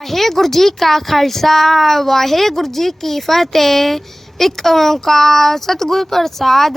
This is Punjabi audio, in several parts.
ਵਾਹਿਗੁਰੂ ਜੀ ਕਾ ਖਾਲਸਾ, ਵਾਹਿਗੁਰੂ ਜੀ ਕੀ ਫਤਿਹ। ਇੱਕ ਓੰਕਾਰ ਸਤਿਗੁਰ ਪ੍ਰਸਾਦ,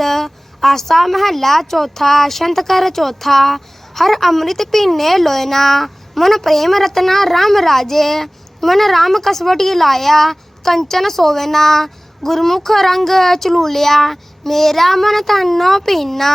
ਆਸਾ ਮਹੱਲਾ ਚੌਥਾ ਸ਼ੰਤ ਕਰ ਚੌਥਾ। ਹਰ ਅੰਮ੍ਰਿਤ ਪੀਨੇ ਲੋਇਨਾ ਮਨ ਪ੍ਰੇਮ ਰਤਨਾ RAM ਰਾਜੇ। ਮਨ RAM ਕਸਵਟੀ ਲਾਇਆ, ਕੰਚਨ ਸੋਵੇਨਾ ਗੁਰਮੁਖ ਰੰਗ ਚਲੂਲਿਆ ਮੇਰਾ ਮਨ ਤਨੋ ਪੀਨਾ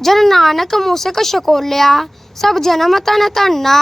ਜਨ ਨਾਨਕ ਮੂਸਕ ਸ਼ਕੋਲਿਆ ਸਭ ਜਨਮ ਤਨ ਧੰਨਾ।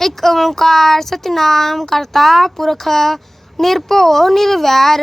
ਇੱਕ ਓੰਕਾਰ ਸਤਨਾਮ ਕਰਤਾ ਪੁਰਖ, ਨਿਰਭਉ ਨਿਰਵੈਰ,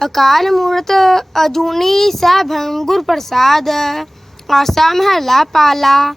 ਅਕਾਲ ਮੂਰਤ ਅਜੂਨੀ ਸੈਭੰ ਗੁਰ ਪ੍ਰਸਾਦ, ਆਸਾ ਮਹੱਲਾ ਪਾਲਾ,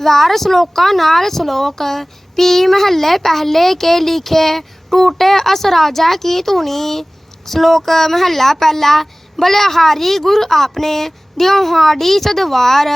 ਵਾਰ ਸ਼ਲੋਕਾਂ ਨਾਲ ਸ਼ਲੋਕ, ਪੀ ਮਹੱਲੇ ਪਹਿਲੇ ਕੇ ਲਿਖੇ, ਟੂਟੇ ਅਸ ਰਾਜਾ ਕੀ ਧੂਣੀ। ਸ਼ਲੋਕ ਮਹੱਲਾ ਪਹਿਲਾ, ਬਲਿਹਾਰੀ ਗੁਰ ਆਪਨੇ, ਦਿਉ ਹਾੜੀ ਸਦਵਾਰ,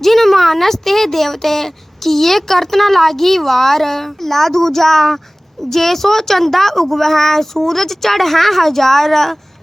ਜਿਨ ਮਾਨਸ ਤੇ ਦੇਵਤੇ ਕੀਏ ਕਰਤ ਨਾ ਲਾਗੀ ਵਾਰ। ਲਾ ਦੂਜਾ, ਜੇ ਸੋ ਚੰਦਾ ਉਗਵਹਿ, ਸੂਰਜ ਚੜ ਹੈ ਹਜ਼ਾਰ,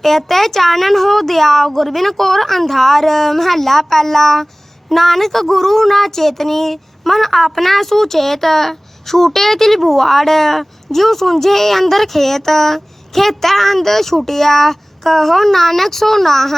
ਇਤੇ ਚਾਨਣ ਹੋ ਦਿਆ ਗੁਰਬਿਨ ਕੋਰ ਅੰਧਾਰ। ਮਹੱਲਾ ਪਹਿਲਾ, ਨਾਨਕ ਗੁਰੂ ਨਾ ਚੇਤਨੀ, ਮਨ ਆਪਣਾ ਸੁਚੇਤ ਛੂਟੇ ਤਿਲ ਬੁਆੜ, ਜਿਉ ਸੁੰਝੇ ਅੰਦਰ ਖੇਤ। ਖੇਤਾ ਅੰਦ ਛੁਟਿਆ, ਕਹੋ ਨਾਨਕ ਸੋ ਨਾਹ,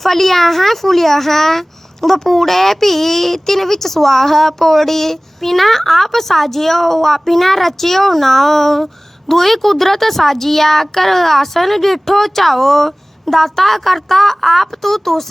ਫਲਿਆ ਹੈ ਫੁਲਿਆ ਹੈ। ਬਪੂੜੇ ਭੀ ਤਿਨ ਵਿੱਚ ਸੁਆਹ ਪੋੜੀ। ਬਿਨਾ ਆਪ ਸਾਜਿਓ ਆਪਿਨਾ ਰਚਿਓ ਨਾਉ। ਦੁਈ ਕੁਦਰਤ ਸਾਜਿਆ ਕਰ ਆਸਨ ਡਿਠੋ ਚਾਓ ਦਾਤਾ ਕਰਤਾ ਆਪ ਤੂ ਤੁਸ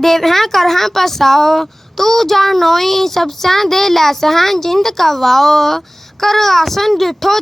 ਦੇਵ ਹੈ ਕਰ ਹੈ ਪਸਾਓ ਤੂੰ ਜਾਣੋਈ ਸਭ ਸਾਂ ਦੇ ਲੈਸ ਹੈ ਜਿੰਦ ਕਵਾਓ ਕਰ ਆਸਨ ਡਿਠੋ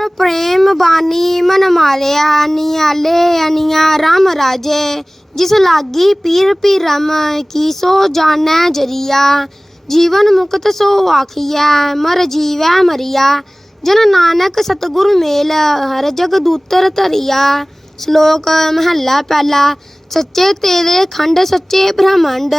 ਚਾਓ ਪ੍ਰੇਮ ਬਾਣੀ ਮਨ ਮਾਲਿਆ, ਨਿਆਲੇ ਅਨੀਆ ਰਾਮ ਰਾਜੇ। ਜਿਸ ਲਾਗੀ ਪੀਰ ਪੀਰਮ, ਕੀ ਸੋ ਜਾਣੈ ਜਰੀਆ। ਜੀਵਨ ਮੁਕਤ ਸੋ ਆਖੀਐ, ਮਰ ਜੀਵੈ ਮਰੀਆ। ਜਨ ਨਾਨਕ ਸਤਿਗੁਰ ਮੇਲ, ਹਰ ਜਗ ਦੂਤਰ ਧਰੀਆ। ਸ਼ਲੋਕ ਮਹੱਲਾ ਪਹਿਲਾ, ਸੱਚੇ ਤੇਰੇ ਖੰਡ, ਸੱਚੇ ਬ੍ਰਹਮੰਡ।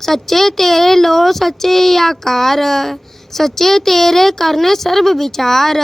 ਸੱਚੇ ਤੇਰੇ ਲੋ, ਸੱਚੇ ਆਕਾਰ। ਸੱਚੇ ਤੇਰੇ ਕਰਨ ਸਰਬ ਵਿਚਾਰ।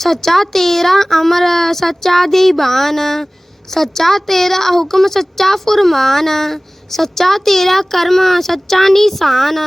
ਸੱਚਾ ਤੇਰਾ ਅਮਰ, ਸੱਚਾ ਦੀਵਾਨ। ਸੱਚਾ ਤੇਰਾ ਹੁਕਮ, ਸੱਚਾ ਫੁਰਮਾਨ। ਸੱਚਾ ਤੇਰਾ ਕਰਮ, ਸੱਚਾ ਨਿਸ਼ਾਨ।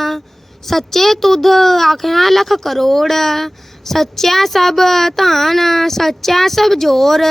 ਸੱਚੇ ਤੁਧ ਆਖਿਆ ਲਖ ਕਰੋੜ। ਸੱਚਾ ਸਭ ਧਾਨ ਸੱਚਾ ਸਭ ਜੋਰ।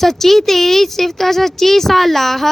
ਸੱਚੀ ਤੇਰੀ ਸਿਫਤ, ਸੱਚੀ ਸਲਾਹ।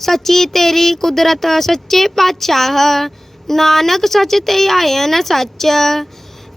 ਸੱਚੀ ਤੇਰੀ ਕੁਦਰਤ, ਸੱਚੇ ਪਾਤਸ਼ਾਹ। ਨਾਨਕ ਸੱਚ ਤੇ ਆਇਨ ਸੱਚ।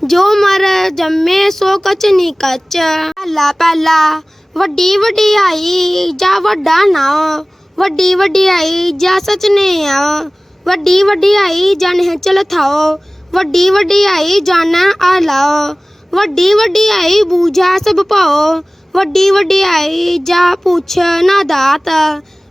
ਜੋ ਮਰ ਜੰਮੇ ਸੋ ਕਚ ਨੀ ਕਚ। ਪਹਿਲਾ ਪਹਿਲਾ ਵੱਡੀ ਵਡਿਆਈ ਜਾਂ ਵੱਡਾ ਨਾਮ ਵੱਡੀ ਵਡਿਆਈ ਜਾਂ ਸਚ ਨੇ ਆ। ਵੱਡੀ ਵਡਿਆਈ ਜਨ ਚਲ ਥਾਓ। ਵੱਡੀ ਵਡਿਆਈ ਜਾਣਾ ਆ ਲਾਓ ਵੱਡੀ ਵਡਿਆਈ ਬੂਝਾ ਸਭ ਭਾਓ। ਵੱਡੀ ਵਡਿਆਈ ਜਾ ਪੁੱਛ ਨਾ ਦਾਤ।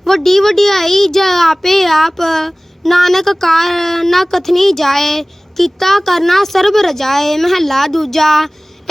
ਵੱਡੀ ਵਡਿਆਈ ਜਾ ਆਪੇ ਆਪ। ਨਾਨਕ ਕਾਰ ਨਾ ਕਥਨੀ ਜਾਏ। ਕੀਤਾ ਕਰਨਾ ਸਰਬ ਰਜਾਏ ਮਹੱਲਾ ਦੂਜਾ।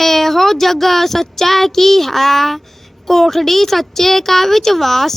ਇਹੋ ਜਗ ਸੱਚਾ ਕੀ ਹੈ? ਕੋਠੜੀ ਸੱਚੇ ਕਾ ਵਿੱਚ ਵਾਸ।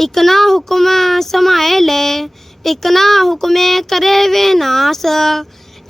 ਇਕ ਨਾ ਹੁਕਮ ਸਮਾਏ ਲੈ, ਇਕ ਨਾ ਹੁਕਮੇ ਕਰੇ ਵਿਨਾਸ਼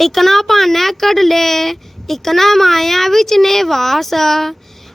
ਇਕ ਨਾ ਭਾਨੈ ਕਢ ਲੈ, ਇਕ ਨਾ ਮਾਇਆ ਵਿੱਚ ਨਿਵਾਸ।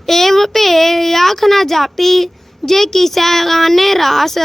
ਏਵ ਭੇ ਆਖ ਨਾ ਜਾਪੀ, ਜੇ ਕੀਸੈ ਗਾਨੇ ਰਾਸ।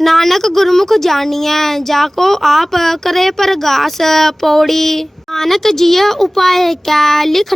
ਨਾਨਕ ਗੁਰਮੁਖ ਜਾਣੀਐ, ਜਾ ਕੋ ਆਪ ਕਰੇ ਪ੍ਰਗਾਸ ਪੌੜੀ। ਨਾਨਕ ਜੀਅ ਉਪਾਏ ਕੈ, ਲਿਖ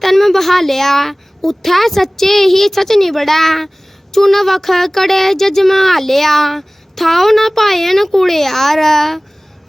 ਤਨ ਬਹਾਲਿਆ। ਉਥੈ ਸੱਚੇ ਹੀ ਸਚ ਨਿਬੜੈ ਚੁਨ ਵਖ ਕੜੇ ਜਜਮਾ ਲਿਆ ਥਾਉ ਨਾ ਪਾਇਨ ਕੁੜਿਆਰ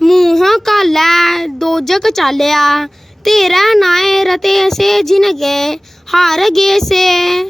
ਮੂੰਹ ਕਾਲੈ ਦੋਜਕ ਚਾਲਿਆ। ਤੇਰਾ ਨਾਏ ਰਤੇ ਸੇ ਜਿਨ ਗਏ, ਹਾਰ ਗੇ ਸੇ,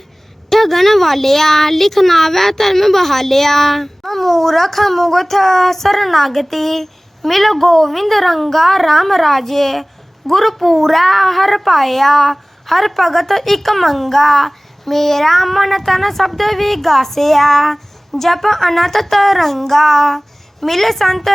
ਠਗਨ ਵਾਲਿਆ। ਲਿਖਣਾਵੈ ਧਰਮ ਬਹਾਲਿਆ। ਮੂਰਖ ਮੁਗਥ ਸਰਨਾਗਤੀ ਮਿਲ ਗੋਵਿੰਦ ਰੰਗਾ RAM ਰਾਜੇ। ਗੁਰ ਪੂਰਾ ਹਰ ਪਾਇਆ, ਹਰ ਭਗਤ ਇਕ ਮੰਗਾ। ਮੇਰਾ ਮਨ ਤਨ ਸ਼ਬਦ ਵੀ ਗਾਸਿਆ, ਜਪ ਅਨੰਤ ਤਰੰਗਾ। ਮਿਲ ਸੰਤ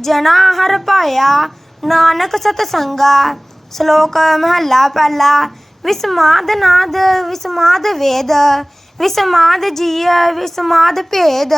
ਜਨਾ ਹਰ ਪਾਇਆ, ਨਾਨਕ ਸਤ ਸੰਗਾ ਸ਼ਲੋਕ ਮਹੱਲਾ ਪਹਿਲਾ, ਵਿਸਮਾਦ ਨਾਦ, ਵਿਸਮਾਦ ਵੇਦ। ਵਿਸਮਾਦ ਜੀਅ ਵਿਸਮਾਦ ਭੇਦ।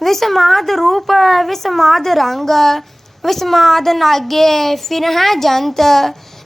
ਵਿਸਮਾਦ ਰੂਪ, ਵਿਸਮਾਦ ਰੰਗ, ਵਿਸਮਾਦ ਨਾਗੇ ਫਿਰ ਹੈ ਜੰਤ,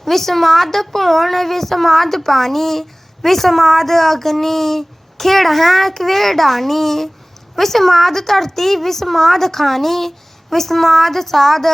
ਵਿਸਮਾਦ ਭੋਣ, ਵਿਸਮਾਦ ਪਾਣੀ, ਵਿਸਮਾਦ ਅਗਨੀ, ਖੇੜ ਹੈ ਕਵੇੜਾਨੀ ਵਿਸਮਾਦ ਧਰਤੀ, ਵਿਸਮਾਦ ਖਾਨੀ ਵਿਸਮਾਦ ਸਾਧ,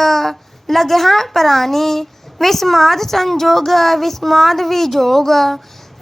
ਲਗ ਪ੍ਰਾਣੀ, ਵਿਸਮਾਦ ਸੰਜੋਗ, ਵਿਸਮਾਦ ਵਿਜੋਗ,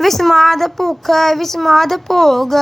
ਵਿਸਮਾਦ ਭੁੱਖ, ਵਿਸਮਾਦ ਭੋਗ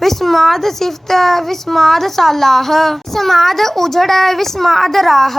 ਵਿਸਮਾਦ ਸਿਫਤ ਵਿਸਮਾਦ ਸਾਲਾਹ। ਵਿਸਮਾਦ ਉਜੜ, ਵਿਸਮਾਦ ਰਾਹ।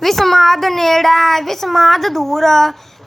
ਵਿਸਮਾਦ ਨੇੜਾ, ਵਿਸਮਾਦ ਦੂਰ।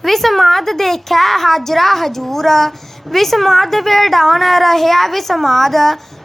ਵਿਸਮਾਦ ਦੇਖੈ ਹਾਜਰਾ ਹਜੂਰ। ਵਿਸਮਾਦ ਵੇੜਾਉਣ ਰਹਿਆ ਵਿਸਮਾਦ।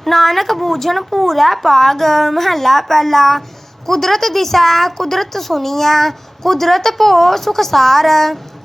ਨਾਨਕ ਬੂਝਣ ਭੂਰੈ ਪਾਗ ਮਹੱਲਾ ਪਹਿਲਾ। ਕੁਦਰਤ ਦਿਸੈ, ਕੁਦਰਤ ਸੁਣੀਐ ਕੁਦਰਤ ਭੋ ਸੁਖਸਾਰ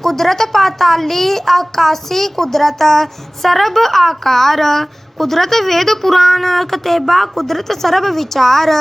ਕੁਦਰਤ ਪਾਤਾਲੀ ਆਕਾਸੀ ਕੁਦਰਤ, ਸਰਬ ਆਕਾਰ। ਕੁਦਰਤ ਵੇਦ ਪੁਰਾਣ ਕਤੇਬਾ, ਕੁਦਰਤ ਸਰਬ ਵਿਚਾਰ।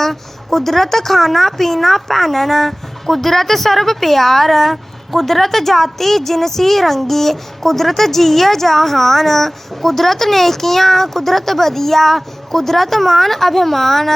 ਕੁਦਰਤ ਖਾਣਾ ਪੀਣਾ ਪਹਿਨਣ ਕੁਦਰਤ ਸਰਬ ਪਿਆਰ। ਕੁਦਰਤ ਜਾਤੀ ਜਿਨਸੀ ਰੰਗੀ, ਕੁਦਰਤ ਜੀਏ ਜਹਾਨ ਕੁਦਰਤ ਨੇਕੀਆਂ, ਕੁਦਰਤ ਬਦੀਆ ਕੁਦਰਤ ਮਾਨ ਅਭਿਮਾਨ।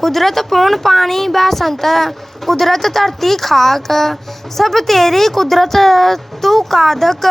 ਕੁਦਰਤ ਪੌਣ ਪਾਣੀ ਬਸੰਤ, ਕੁਦਰਤ ਧਰਤੀ ਖਾਕ, ਸਭ ਤੇਰੀ ਕੁਦਰਤ ਤੂੰ ਕਾਦਕ,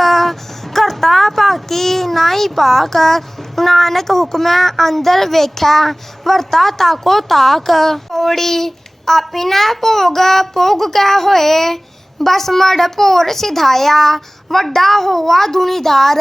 ਕਰਤਾ ਭਾਕੀ ਨਾਈ ਪਾਕ, ਨਾਨਕ ਹੁਕਮੈ ਅੰਦਰ ਵੇਖੈ, ਵਰਤਾ ਤਾਕੋ ਤਾਕ। ਓੜੀ ਆਪਿਨੈ ਭੋਗ ਭੋਗ ਕਹਿ ਹੋਏ, ਬਸ ਮੜ ਭੋਰ ਸਿਧਾਇਆ, ਵੱਡਾ ਹੋਆ ਦੁਨੀਦਾਰ।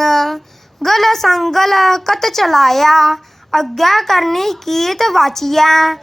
ਗਲ ਸੰਗਲ ਕਤ ਚਲਾਇਆ, ਅੱਗਾ ਕਰਨੀ ਕੀਤ ਵਾਚੀਐ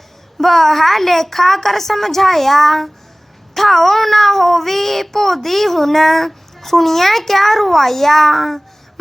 ਬਹ ਲੇਖਾ ਕਰ ਸਮਝਾਇਆ। ਠਾਓ ਨਾ ਹੋਵੀ ਭੋਦੀ ਹੁਣ, ਸੁਣੀਐ ਕਿਆ ਰੁਆਇਆ।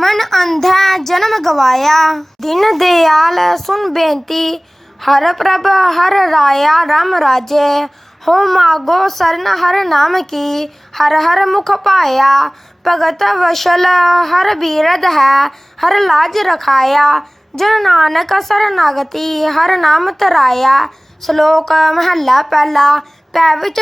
ਮਨ ਅੰਧਾ ਜਨਮ ਗਵਾਇਆ। ਦਿਨ ਦਿਆਲ ਸੁਨ ਬੇਨਤੀ, ਹਰ ਪ੍ਰਭ ਹਰ ਰਾਇਆ ਰਮ ਰਾਜੇ। ਹੋ ਮਾਗੋ ਸਰਨ ਹਰ ਨਾਮ ਕੀ, ਹਰ ਹਰ ਮੁਖ ਪਾਇਆ। ਭਗਤ ਵਸ਼ਲ ਹਰ ਬੀਰਦ ਹੈ, ਹਰ ਲਾਜ ਰਖਾਇਆ। ਜਨ ਨਾਨਕ ਸਰਨਾਗਤੀ ਹਰ ਨਾਮ ਤਰਾਇਆ। ਸ਼ਲੋਕ ਮਹੱਲਾ ਪਹਿਲਾ, ਪੈ ਵਿੱਚ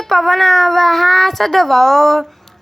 ਪਵਨ ਵਹਿ ਸਦਵਾਓ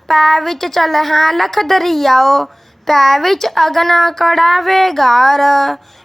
ਪੈ ਵਿੱਚ ਚਲ ਹੈ ਲਖ ਦਰਿਆਓ, ਪੈ ਵਿੱਚ ਅਗਨ ਕੜਾ ਵੇਗਾਰ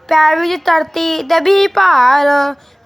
ਪੈ ਵਿੱਚ ਧਰਤੀ ਦਬੀ ਭਾਰ,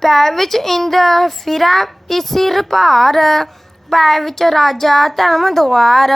ਪੈ ਵਿੱਚ ਇੰਦ ਫਿਰਾ ਇਸਿਰ ਭਾਰ, ਪੈ ਵਿੱਚ ਰਾਜਾ ਧਰਮ ਦੁਆਰ,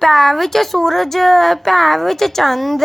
ਪੈ ਵਿੱਚ ਸੂਰਜ, ਪੈ ਵਿੱਚ ਚੰਦ,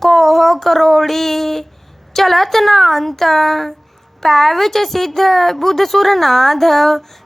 ਕੋਹ ਕਰੋੜੀ ਚਲਤ ਨਾ ਅੰਤ ਪੈ ਵਿੱਚ ਸਿੱਧ ਬੁੱਧ ਸੁਰਨਾਥ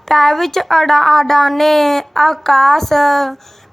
ਪੈ ਵਿੱਚ ਅੜਾ ਆਡਾਨੇ ਆਕਾਸ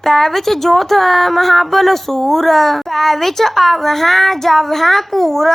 ਪੈ ਵਿੱਚ ਜੋਤ ਮਹਾਬਲ ਸੂਰ ਪੈ ਵਿੱਚ ਆਵਹਿ ਜਾਵਹਿ ਪੂਰ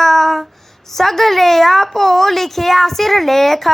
ਸਗਲਿਆ ਭੋ ਲਿਖਿਆ ਸਿਰ ਲੇਖ,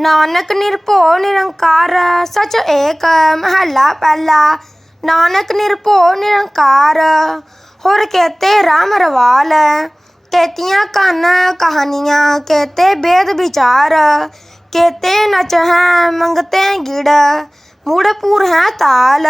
ਨਾਨਕ ਨਿਰਭਉ ਨਿਰੰਕਾਰ ਸਚ ਏਕ, ਮਹਲਾ ਪਹਿਲਾ, ਨਾਨਕ ਨਿਰਭਉ ਨਿਰੰਕਾਰ, ਹੋਰ ਕਹਤੇ ਰਾਮ ਰਵਾਲ ਕੇਤੀਆਂ ਕਨ ਕਹਾਣੀਆਂ ਕਹਤੇ ਬੇਦ ਵਿਚਾਰ ਕਹਤੇ ਨਚ ਹੈ ਮੰਗਤੇ ਗਿੜ, ਮੁੜ ਪੂਰ ਹੈ ਤਾਲ।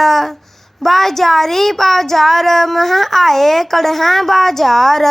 ਬਾਜਾਰੀ ਬਾਜ਼ਾਰ, ਮਹ ਆਏ ਕੜ ਬਾਜ਼ਾਰ।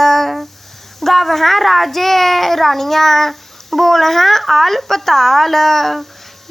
ਗਵ ਹੈ ਰਾਜੇ ਰਾਣੀਆਂ, ਬੋਲ ਹੈ ਆਲ ਪਤਾਲ।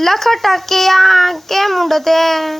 ਲਖ ਟਕਿਆ ਕੇ ਮੁੰਡ ਤੇ,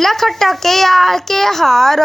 ਲਖ ਟਕਿਆ ਕੇ ਹਾਰ।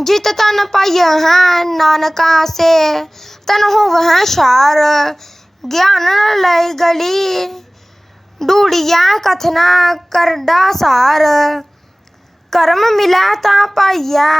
ਜਿਤ ਧਨ ਪਾਈਆ ਹੈ ਨਾਨਕਾ ਸੇ, ਤਨ ਹੋਵ ਹੈ ਸ਼ਾਰ। ਗਿਆਨ ਲਈ ਗਲੀ, ਡੂੜੀਆਂ ਕਥਨਾ ਕਰਡਾ ਸਾਰ। ਕਰਮ ਮਿਲੈ ਤਾਂ ਪਾਈਆ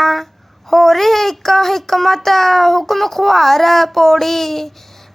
ਹੋਰ ਇੱਕ ਹਿਕਮਤ ਹੁਕਮ ਖੁਆਰ ਪੌੜੀ।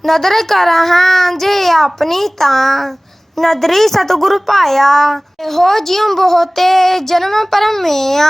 ਨਦਰ ਕਰਾਂ ਜੇ ਆਪਣੀ ਤਾਂ ਨਦਰੀ ਸਤਿਗੁਰ ਪਾਇਆ। ਇਹੋ ਜਿਉ ਬਹੁਤੇ ਜਨਮ ਪਰਮੇਆ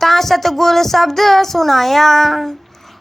ਤਾਂ ਸਤਿਗੁਰ ਸ਼ਬਦ ਸੁਨਾਇਆ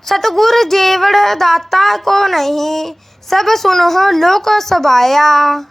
ਸਤਿਗੁਰ ਜੀਵੜ ਦਾਤਾ ਕੋ ਨਹੀਂ, ਸਭ ਸੁਨਹੁ ਲੋਕ ਸਬਾਇਆ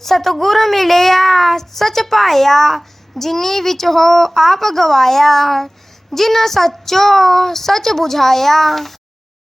ਸਤਿਗੁਰ ਮਿਲਿਆ, ਸਚ ਪਾਇਆ, ਜਿਨੀ ਵਿੱਚ ਹੋ ਆਪ ਗਵਾਇਆ। ਜਿਨ ਸਚੋ ਸਚ ਬੁਝਾਇਆ।